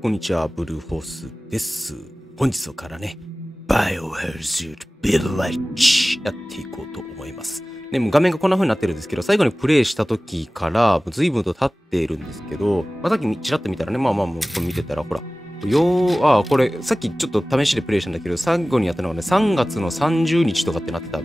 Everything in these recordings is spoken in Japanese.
こんにちは、ブルーホースです。本日からね、バイオハザードビレッジやっていこうと思います。ね、も画面がこんな風になってるんですけど、最後にプレイした時から、もう随分と経っているんですけど、まあ、さっきちらっと見たらね、まあまあもうこれ見てたら、ほら、よー、あー、これ、さっきちょっと試しでプレイしたんだけど、最後にやったのがね、3月の30日とかってなってたっ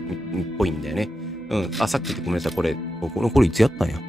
ぽいんだよね。うん、あ、さっきってごめんなさい、これ、これ、これいつやったんや？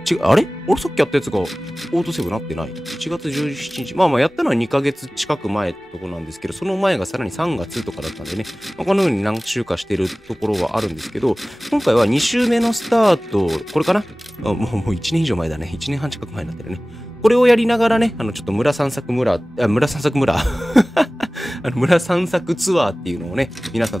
ちあれ？俺さっきやったやつがオートセーブなってない ?1 月17日。まあまあやったのは2ヶ月近く前ってとこなんですけど、その前がさらに3月とかだったんでね、まあ、このように何週かしてるところはあるんですけど、今回は2週目のスタート、これかな？もうもう1年以上前だね。1年半近く前になってるね。これをやりながらね、あのちょっと村散策村、あ村散策村 あの村散策ツアーっていうのをね、皆さん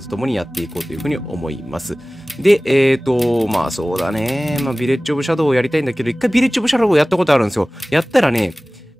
と共にやっていこうというふうに思います。で、えーと、まあそうだね。まあビレッジオブシャドウをやりたいんだけど、一回ビレッジオブシャドウをやったことあるんですよ。やったらね、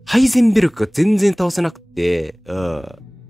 ハイゼンベルクが全然倒せなくて、うん。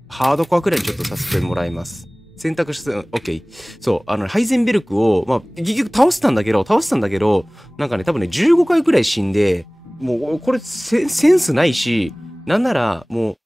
ハードコアくらいにちょっとさせてもらいます。選択して、オッケー。そう、あの、ハイゼンベルクを、まあ、結局倒したんだけど、倒したんだけど、なんかね、多分ね、15回くらい死んで、もう、これセ、センスないし、なんなら、もう、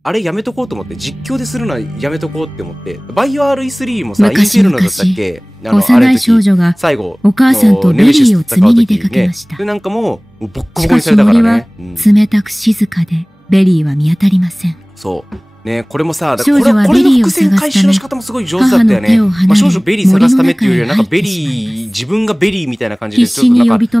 あれやめとこうと思って、実況でするのはやめとこうって思って、バイオ RE3 もさ、昔インフェルノだったっけ？あの幼い少女が最後、お母さんとベリーを摘みに出かけました。で、なんかもう、もうボッコボコにされたからね。うん。冷たく静かでベリーは見当たりません。そう。ねこれもさ、だからこれこれの伏線回収の仕方もすごい上手だったよね。まあ、少女ベリー探すためっていうよりは、なんかベリー、自分がベリーみたいな感じで、必死に呼び止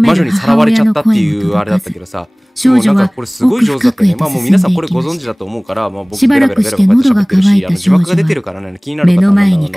める魔女にさらわれちゃったっていうあれだったけどさ、もうなんかこれすごい上手だったね。まあもう皆さんこれご存知だだと思うから、まあ僕しばらくして喉が渇いたあの字幕が出てるからね、気になる方はあ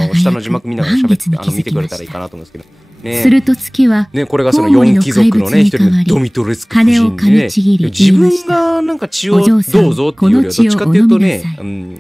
の下の字幕見ながら喋って、あの見てくれたらいいかなと思うんですけど。ね。すると月はね、これがその四貴族のね、一人のドミトレスク夫人でね噛みちぎり自分がなんか血をどうぞっていうよりは、どっちかっていうとね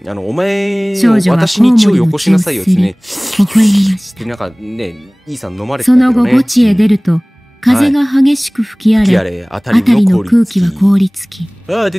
あの、お前私に血をよこしなさいよってね、微笑みました。でなんかね、イーさん飲まれてそのたけどね。後墓地へ出ると風が激しく吹き荒れれ、あたり辺りのの空気は凍りつき。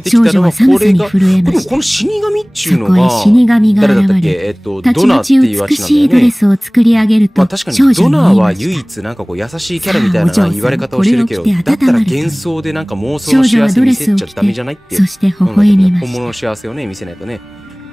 少女は寒。さに震えました。この死神っちゅうそこへのが、死神が現れえっと、たちまち美しいド。レスを作り上げるとまあ少女にドナーは唯一なんかこう優しいキャラみたいな言われ方をしてるけど、だったら幻想でなんか妄想の幸せ見せちゃダメじゃないってそして微笑みま本物したの幸せをね見せないとね。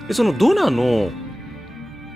でそのドナの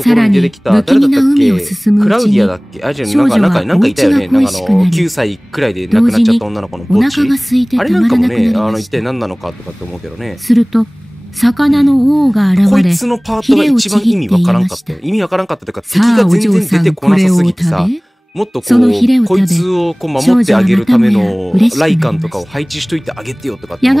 とこさらにろに出てきた誰だったっ味な海を進むうちにけ？クラウディアだっけ？あじゃなんかなんかなんかいたよね。おなんかあの家が恋しくなり9歳くらいで亡くなっちゃった女の子の墓地が空いてたあれなんかもねあの一体何なのかとかって思うけどね。すると魚の王がこい現れつのパートが一番意味わからんかった。よ意味わからんかったというか敵が全然出てこなさすぎてさもっとこそのヒレう、を食べこいつをこう守ってあげるためのライカンとかを配置しといてあげてよとかって思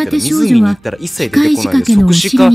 うけど、やがて少女は湖に行ったら一切出てこないで、掛けの即死か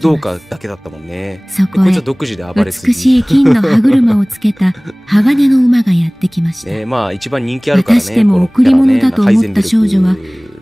どうかだけだったもんね。そこは独自で暴れすぎ。美しい金の歯車をつけた鋼の馬がやってきましたね、まあ一番人気あるからね。しても贈り物だと思った少女は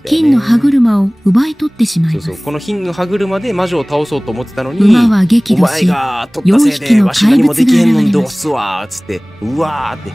金の歯車を奪い取ってしまいそうそう。ますこの金の歯車で魔女を倒そうと思ってたのに、馬は激怒しが取ったせい四匹で、の怪物が現れますわーっつって、うわーって、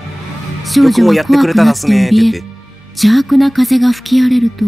少よくもやってく女は怖くなってれたですねって言っ怯えて。邪悪な風が吹き荒れると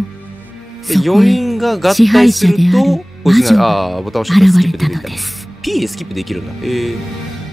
で、そこ4へ支配者である、魔女が現れた。のです P でスキップできるんだ。えー、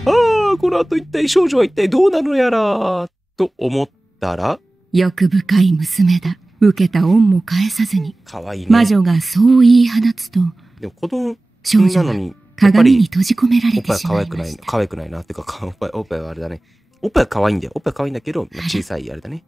ああ、この後一体少女は一体どうなるのやらと思ったら、欲深い娘だ受けた恩も返さずに可愛いね。魔女がそう言い放つとでも子供少女はなのに、鏡にり閉じ込めらおっぱいれてしは可愛くない、まいました可愛くないな。ってか、かおっぱい、おっぱいはあれだね。おっぱいは可愛いんだよ。おっぱいは可愛いんだけど、まあ小さいあれだね。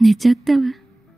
寝ちゃったわ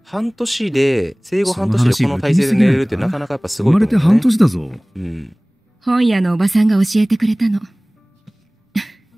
半年で、生後半年でこの体勢で寝れるってなかなかやっぱすごい生まれて半年だぞ。うん。本屋のおばさんが教えてくれたの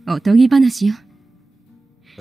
おとぎ話よ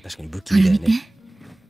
確かに不気味だよね。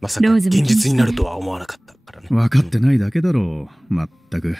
まさか現実になるとは思わなかったからね。分かってないだけだろう。まったく。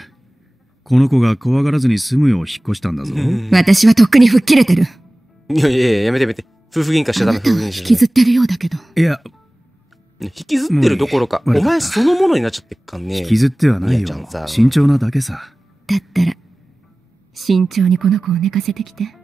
この子が怖がらずに済むよう引っ越したんだぞ。うん私はとっくに吹っ切れてるいやいやいや、やめてやめて。夫婦喧嘩しちゃダメ、夫婦喧嘩しちゃダメは引きずってるようだけどいや、引きずってるどころか、お前そのものになっちゃってっかんね。引きずってはないよ。慎重なだけさ。だったら慎重にこの子を寝かせてきて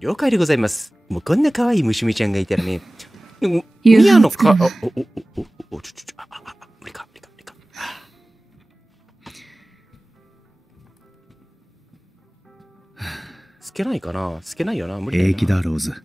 了解でございます。もうこんな可愛い虫みちゃんがいたらね。でも、ミヤのか、お、お、お、お、お、ちょ、ちょ、ちょ、あ、あ、あ、無理か、無理か、無理か。透けないかな透けないよな無理平気だ、ローズ。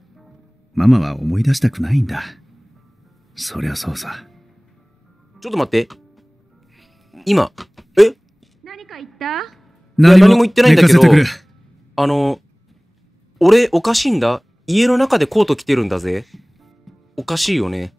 ママは思い出したくないんだ。そりゃそうさ。ちょっと待って。今、え？何か言った？何何も言ってないんだけどあの、俺おかしいんだ？家の中でコート着てるんだぜ。おかしいよね。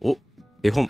お、絵本。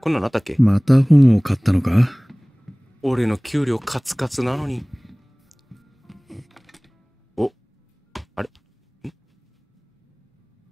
こんなのあったっけ？また本を買ったのか？俺の給料カツカツなのに。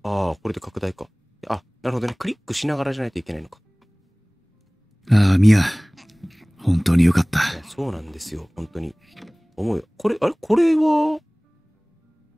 ああ、これで拡大か。あ、なるほどね。クリックしながらじゃないといけないのか。ああ、ミヤ。本当によかった。そうなんですよ。本当に。思うよ。これ、あれ？これは、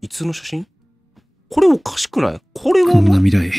いつの写真？これおかしくない？これはこんな未来、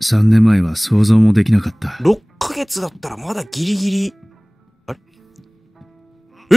3年前は想像もできなかった。6ヶ月だったらまだギリギリ。あれ？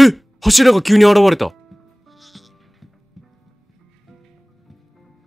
え？柱が急に現れた。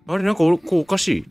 あれ？なんか俺、こうおかしい？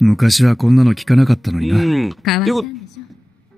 昔はこんなの聞かなかったのうにな。ん。変わったんでしょ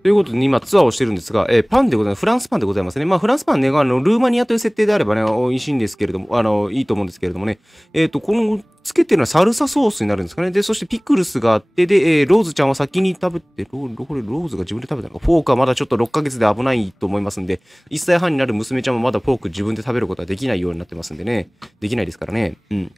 ということで、今ツアーをしてるんですが、えーパンでございます。フランスパンでございますね。まあ、フランスパンね、あの、ルーマニアという設定であればね、美味しいんですけれども、あの、いいと思うんですけれどもね。えっ、と、この、つけてるのはサルサソースになるんですかね。で、そしてピクルスがあって、で、えーローズちゃんは先に食べて、ローこれローズが自分で食べたのか。フォークはまだちょっと6ヶ月で危ないと思いますんで、1歳半になる娘ちゃんもまだフォーク自分で食べることはできないようになってますんでね。できないですからね。うん。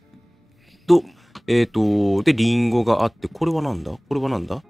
と、えっ、と、で、リンゴがあって、これはなんだ？これはなんだ？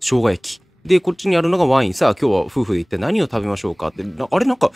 生姜焼き。で、こっちにあるのがワイン。さあ、今日は夫婦で一体何を食べましょうか？って。なあれなんか、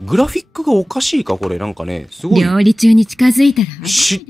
グラフィックがおかしいか？これ。なんかね、すごい。料理中に近づいたらしょ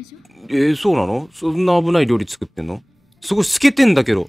えー、そうなの？そんな危ない料理作ってんの？すごい透けてんだけど。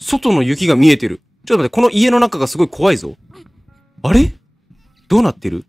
外の雪が見えてる。ちょっと待って、この家の中がすごい怖いぞ。あれ？どうなってる？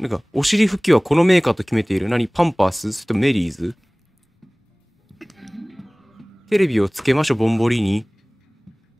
なんか、お尻拭きはこのメーカーと決めている。何？パンパース？それともメリーズ？テレビをつけましょう、ボンボリーニ。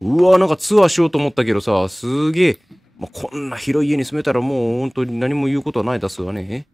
うわなんかツアーしようと思ったけどさ、すげえ。まあ、こんな広い家に住めたらもう本当に何も言うことはないですわね。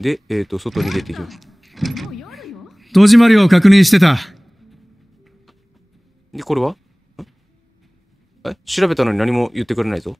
で、えっ、と、外に出てきます。戸締まりを確認してた。で、これは？んえ？調べたのに何も言ってくれないぞ。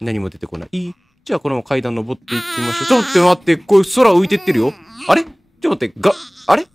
何も出てこない。じゃあ、このまま階段登っていきましょう。ちょっと待って、これ空浮いてってるよ。あれ？ちょっと待って、が、あれ？よ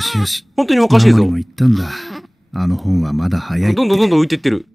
しよし。本当におかしいぞママにも。言ったんだ。あの本はまだ早いって。どんどんどんどん浮いてってる。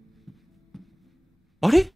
あれ？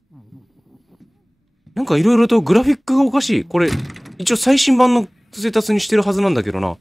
なんかいろいろとグラフィックがおかしい。これ、一応最新版のステータスにしてるはずなんだけどな。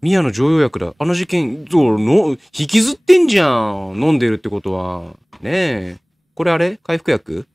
宮の常用薬だ。あの事件、そうの、引きずってんじゃん。飲んでるってことは。ねえ。これあれ？回復薬？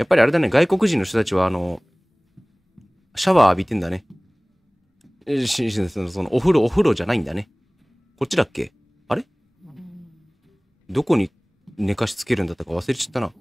やっぱりあれだね。外国人の人たちは、あの、シャワー浴びてんだね。えししその、そのお風呂、お風呂じゃないんだね。こっちだっけ？あれ？どこに寝かしつけるんだったか忘れちゃったな。ちょっ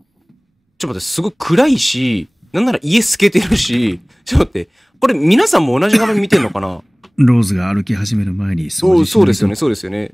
と待って、すごい暗いし、なんなら家透けてるし、ちょっと待って、これ皆さんも同じ画面見てんのかな？ローズが歩き始める前にそう、そうですよね、そうですよね。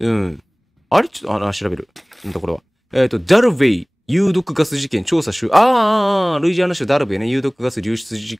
うん。あれ？ちょっと、あ、調べる。なんだこれは。えっ、と、ダルベイ有毒ガス事件調査集。ああ、あルイジアナ州ダルベね、有毒ガス流出事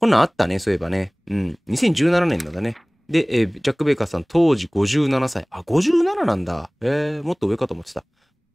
こんなんあったね、そういえばね。うん。2017年なんだね。で、えージャック・ベイカーさん、当時57歳。あ、57なんだ。えー、もっと上かと思ってた。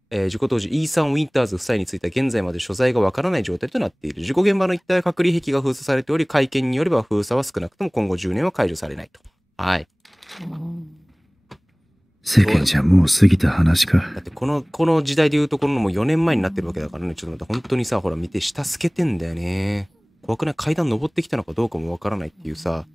えー事故当時、イーサン・ウィンターズ夫妻については現在まで所在がわからない状態となっている。事故現場の一帯隔離壁が封鎖されており、会見によれば封鎖は少なくとも今後10年は解除されないと。はい。世間じゃもう過ぎた話か。だってこの、この時代で言うところのもう4年前になってるわけだからね。ちょっと待って、本当にさ、ほら見て、下透けてんだよね。怖くない階段登ってきたのかどうかもわからないっていうさ。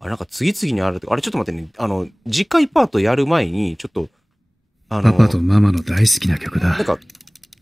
あれなんか次々にあるとあれちょっと待ってね。あの、次回パートやる前に、ちょっと、あの、パパとママの大好きな曲だなん。か、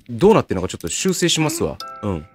どうなってるのかちょっと修正しますわ。うん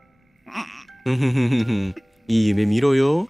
ふんふんふんふんいい夢見ろよ。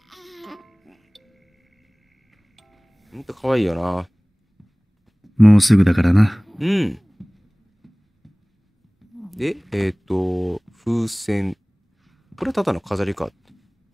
ほんと可愛いよな。もうすぐだからな。うん。で、えっ、と、風船。これはただの飾りか。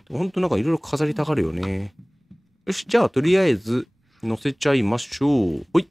ほんとなんかいろいろ飾りたがるよね。よし、じゃあとりあえず乗せちゃいましょう。ほい。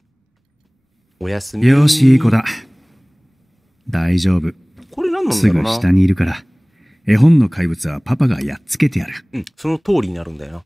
おやすみ。よし、いい子。だ。大丈夫。これ何なんすだろうな。ぐ下にいるから。絵本の怪物はパパがやっつけてやる。うん、その通りになるんだよな。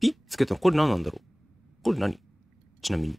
ピッつけたのこれ何なんだろうこれ何？ちなみに。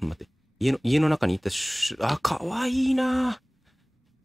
待って。家の、家の中にいたし、あ、かわいいな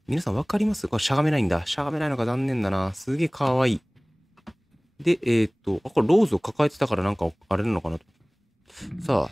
皆さんわかります？これしゃがめないんだ。しゃがめないのが残念だな。すげえかわいい。で、えっ、と、あ、これローズを抱えてたからなんかあれなのかなと。さあ。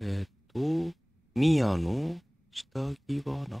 えっ、と、ミヤの下着はないの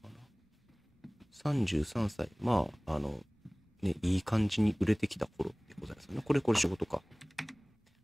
かな ?33 歳。まあ、あの、ね、いい感じに売れてきた頃でございますね。これ、これ仕事か。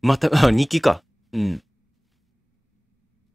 また、あ、日記か。うん。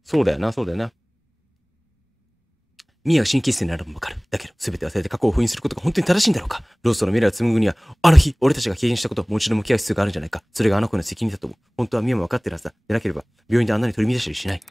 そうだよな、そうだよな。ミヤが神経質になるのもわかる。だけど、すべて忘れて過去を封印することが本当に正しいんだろうか。ローストの未来を紡ぐには、あの日、俺たちが経験したことをもう一度向き合う必要があるんじゃないか。それがあの子の責任だと思う。本当はミヤも分かってるはずだ。でなければ、病院であんなに取り乱したりしない。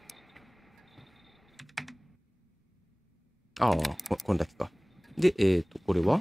ああ、こんだけか。で、えっ、と、これは？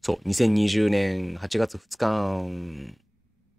そう、2020年8月2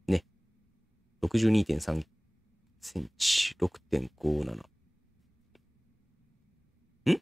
日、ね。62.3センチ、6.57。ん？違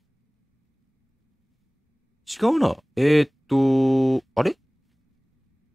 うな。えー、っと、あれ？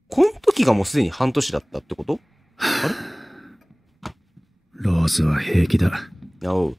この時がもうすでに半年だったってこと？ローズは平気だ。あおう。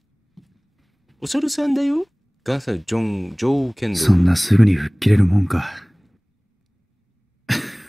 お猿さんだよ。ガンサル・ジョン、ジョー・ケンドルそんなすぐに吹っ切れるもんか。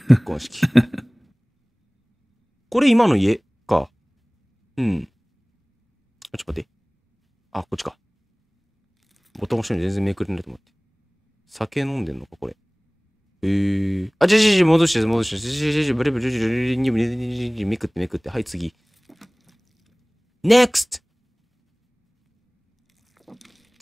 結婚式。これ今の家？か。うん。あ、ちょっと待って。あ、こっちか。ボタン押してるの全然めくれないと思って。酒飲んでんのか、これ。えー。あ、じゃじゃじゃ戻して、戻して、じゃじゃじゃじゃブレブレブレブレブレブレブレブレめくってめくって。はい、次。NEXT!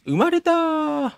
生まれたー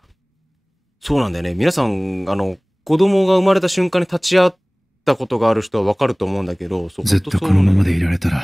そうなんだよね。皆さん、あの、子供が生まれた瞬間に立ち会ったことがある人はわかると思うんだけど、そうずっとこのままでいられたら。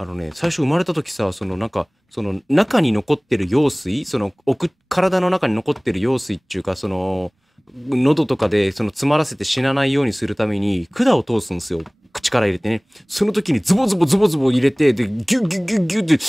あのね、最初生まれた時さ、そのなんか、その中に残ってる羊水、その奥、体の中に残ってる羊水っていうか、その、喉とかでその詰まらせて死なないようにするために管を通すんですよ。口から入れてね。その時にズボズボズボズボ入れて、で、ギュッギュッギュッギュッって、って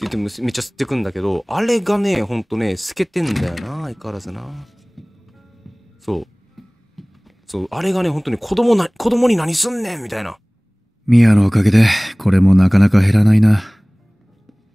言ってめっちゃ吸ってくんだけど、あれがね、ほんとね、透けてんだよな、相変わらずな。そう。そう、あれがね、本当に子供な、子供に何すんねんみたいな。ミヤのおかげで、これもなかなか減らないな。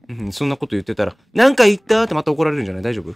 うん、そんなこと言ってたら、なんか言ったってまた怒られるんじゃない？大丈夫？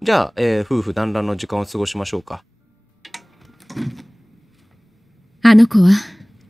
じゃあ、えー夫婦団らんの時間を過ごしましょうか。あの子は？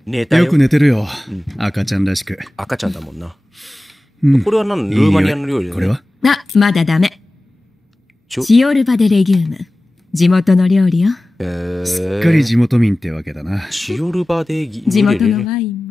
寝たよ。よく寝てるよ。うん赤ちゃんらしく。赤ちゃんだもんな。うんこれは何？ルーマニアの料理だ、ね、これは？あ、まだダメ。シオルバデレギューム。地元の料理よ。えー、すっかり地元民ってわけだな。シオルバでギ地元のワイン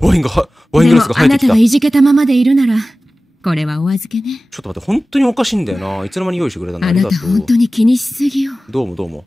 ワインがは、ワイングラスが入ってきた。でもあなたがいじけたままでいるなら、これはお預けね。ちょっと待って、本当におかしいんだよな。いつの間に用意してくれたんだあなた本当う。に気にしすぎよ。どうもどうも。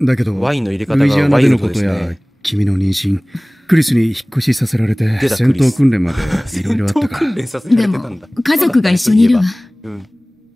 だけど、ワインの入れ方がワイルナでのことドですねや。、君の妊娠、クリスに引っ越しさせられて、戦闘訓練までいろいろあったから戦闘訓。練させられでもてたんだ。、家族が一緒にいるわ。うん。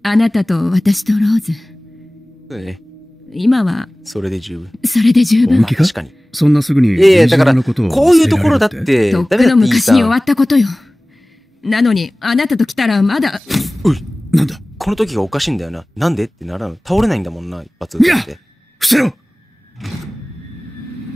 あなたと私とローズ。そうだね。今は、それで十分。それで十分確かに。そんなすぐにいやいや、だから、のことをこういうところだって、とっくの昔に終わったことよ。なのに、あなたと来たらまだ、なんだ？この時がおかしいんだよな。なんでってならん。倒れないんだもんな、一発いや撃って。伏せろ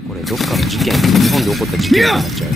これ、どっかの事件、日本で起こった事件になっちゃう。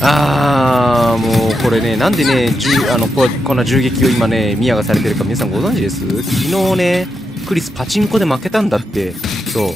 あー、もう、これね、なんでね、銃あのここんな銃撃を今ね、ミヤがされてるか皆さんご存知です？昨日ね、クリスパチンコで負けたんだって。そう。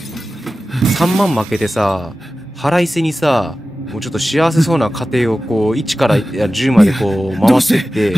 3万負けてさ、腹いせにさ、もうちょっと幸せそうな家庭をこう、1からいや10までこう、回してって、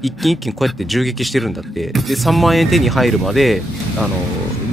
一軒一軒こうやって銃撃してるんだって。で、3万円手に入るまで、あの、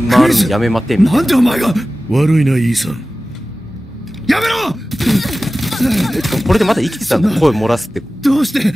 回るのやめまってみたいななんでお前が？悪いな、イーさん。やめろこれでまだ生きてたんだ。声漏らすって。どうして？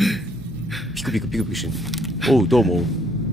ピクピクピクピクしてんのおう、どうも。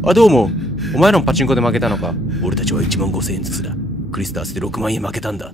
あ、どうも。お前らもパチンコで負けたのか？俺たちは1万5千円ずつだ。クリスタースで6万円負けたんだ。は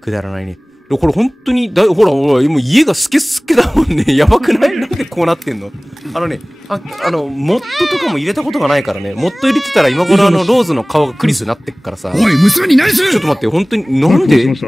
ぁ。くだらないね。でこれ本当にだ、ほら、ほら、もう家がスケスケだもんね。やばくない？なんでこうなってんの？あのね、あ、あの、モッドとかも入れたことがないからね。モッド入れてたら今頃あの、ローズの顔がクリスになってっからさ。おい、娘に何する？ちょっと待って、本当に、なんで？どうぞ。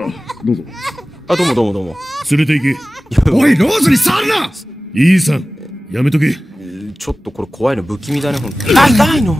あ、どうもどうもどうも。連れて行け。おい、ローズに触るなイーさん。やめとけ。ちょっとこれ怖いの不気味だね、ほんとに。あ、痛いの？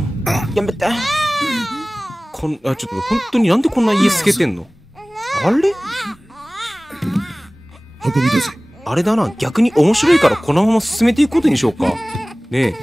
やめて。こん、あ、ちょっと本当になんでこんな家透けてんの？あれ？運び出せ。あれだな、逆に面白いからこのまま進めていくことにしようか。ねえ。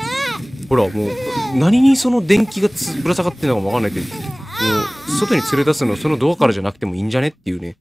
ほら、もう、何にその電気がつぶら下がってんのかもわかんないけど、もう、外に連れ出すのそのドアからじゃなくてもいいんじゃねっていうね。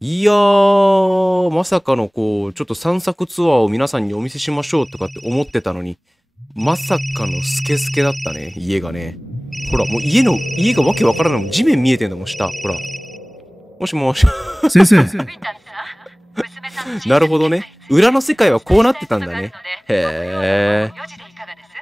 いやー、まさかのこう、ちょっと散策ツアーを皆さんにお見せしましょうとかって思ってたのに、まさかのスケスケだったね、家がね。ほら、もう家の、家がわけわからないもん。地面見えてんだもん、下。ほら。もしもし。先生 なるほどね。裏の世界はこうなってたんだね。へ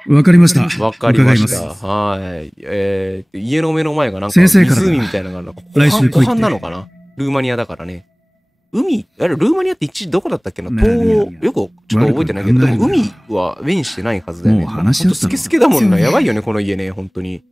わかりましたー。わかりました。はい。えー、家の目の前がなんか湖みたいなのがある来週来いって湖畔なのかな？ルーマニアだからね。海あれ、ルーマニアって一時どこだったっけな？東欧、よくちょっと覚えてないけど、海は面してないはずだよね。もう話し合ったのほんとスケスケだもんな。やばいよね、この家ね、本当に。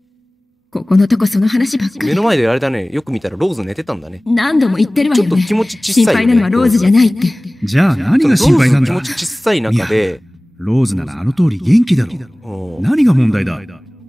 ここのとこその話ばっかり目の。前であれだね、よく見たらローズ寝てたんだね。何度も言ってるわよねちょっと気。持ち小心さいよね。配なのはローズじゃないって。じゃあ何が心配なんだ？ローズ気持ち小さい中で、ローズならあの通り元気だろうん何が問題だ？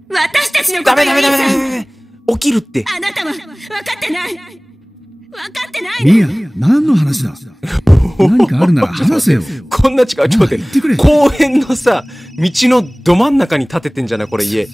私たちのこダメとよダメダメダメダメ起きるって。あなたは分かってないミヤ何の話だ？何かあるなら話せよこんな近く、ちょっと待っ。て公園のさ、道のど真ん中に建ててんじゃない？これ家。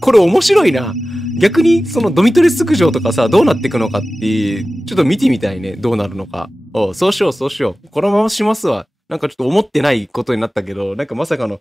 これ面白いな。逆に、そのドミトリスク城とかさ、どうなっていくのかっていう、ちょっと見てみたいね。どうなるのか。おうそうしよう、そうしよう。このまましますわ。なんかちょっと思ってないことになったけど、なんかまさかの、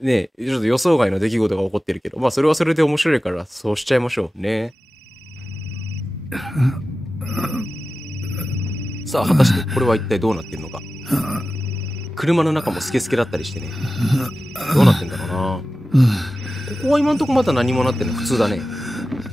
ねちょっと予想外の出来事が起こってるけど、まあそれはそれで面白いから、そうしちゃいましょうね。さあ、果たしてこれは一体どうなってるのか？車の中もスケスケだったりしてね。どうなってんだろうな。ここは今んとこまだ何もなってない。普通だね。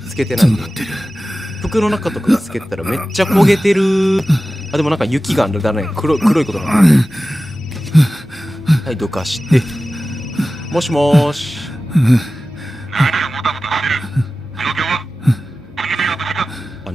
つけてないね。服の中とかがつけてたらめっちゃ焦げてる。あ、でもなんか雪があるだね。黒黒いことが。はい、どかして。もしもーし。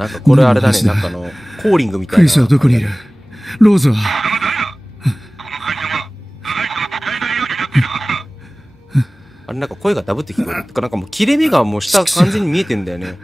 なんかこれあれだね。なんかあの、コーリングみたいな。クリスはどこにいる？ローズは？あれなんか声がダブって聞こえる。なんかもう切れ目がもう下完全に見えてんだよね。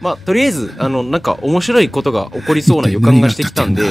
まあ、とりあえず、あの、なんか面白いことが起こりそうな予感がしてきたんで、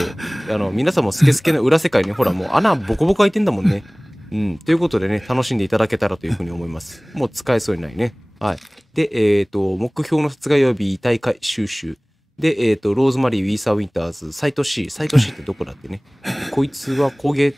あの、皆さんもスケスケの裏世界に、ほらもう穴ボコボコ開いてんだもんね。うん。ということでね、楽しんでいただけたらというふうに思います。もう使えそうにないね。はい。で、えっ、と、目標の殺害及び遺体収集。で、えっ、と、ローズマリー、ウィーサー・ウィンターズ、サイト C。サイト C ってどこだってね？こいつは焦げ、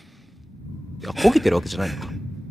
あ、焦げてるわけじゃないのか。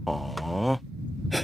ああ。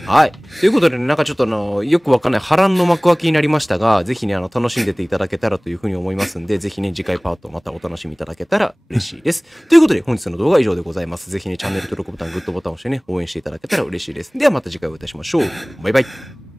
はい。ということでね、なんかちょっとあの、よくわかんない波乱の幕開けになりましたが、ぜひね、あの、楽しんでていただけたらというふうに思いますんで、ぜひね、次回パートまたお楽しみいただけたら嬉しいです。ということで、本日の動画は以上でございます。ぜひね、チャンネル登録ボタン、グッドボタンを押してね、応援していただけたら嬉しいです。ではまた次回お会いいたしましょう。バイバイ。